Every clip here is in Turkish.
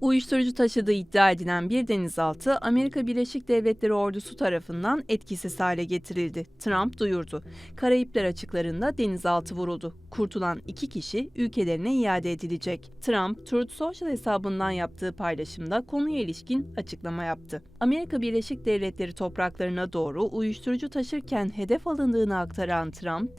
Uyuşturucu taşıdığı iddia edilen bir denizaltı Amerika Birleşik Devletleri ordusu tarafından etkisiz hale getirildi. Trump duyurdu. Karayipler açıklarında denizaltı vuruldu. Kurtulan iki kişi ülkelerine iade edilecek. Trump, Truth Social hesabından yaptığı paylaşımda konuya ilişkin açıklama yaptı. Amerika Birleşik Devletleri topraklarına doğru uyuşturucu taşırken hedef alındığını aktaran Trump,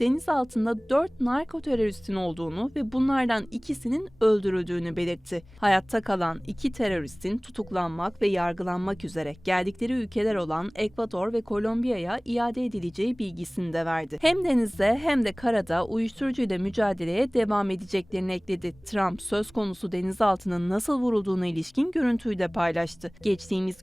denizaltında 4 narko teröristin olduğunu ve bunlardan ikisinin öldürüldüğünü belirtti. Hayatta kalan iki teröristin tutuklanmak ve yargılanmak üzere geldikleri ülkeler olan Ekvador ve Kolombiya'ya iade edileceği bilgisini de verdi. Hem denizde hem de karada uyuşturucuyla mücadeleye devam edeceklerini ekledi. Trump söz konusu denizaltının nasıl vurulduğuna ilişkin görüntüyü de paylaştı. Geçtiğimiz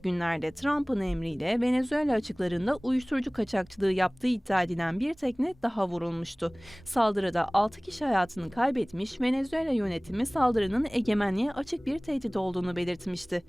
günlerde Trump'ın emriyle Venezuela açıklarında uyuşturucu kaçakçılığı yaptığı iddia edilen bir tekne daha vurulmuştu. Saldırıda 6 kişi hayatını kaybetmiş, Venezuela yönetimi saldırının egemenliğe açık bir tehdit olduğunu belirtmişti.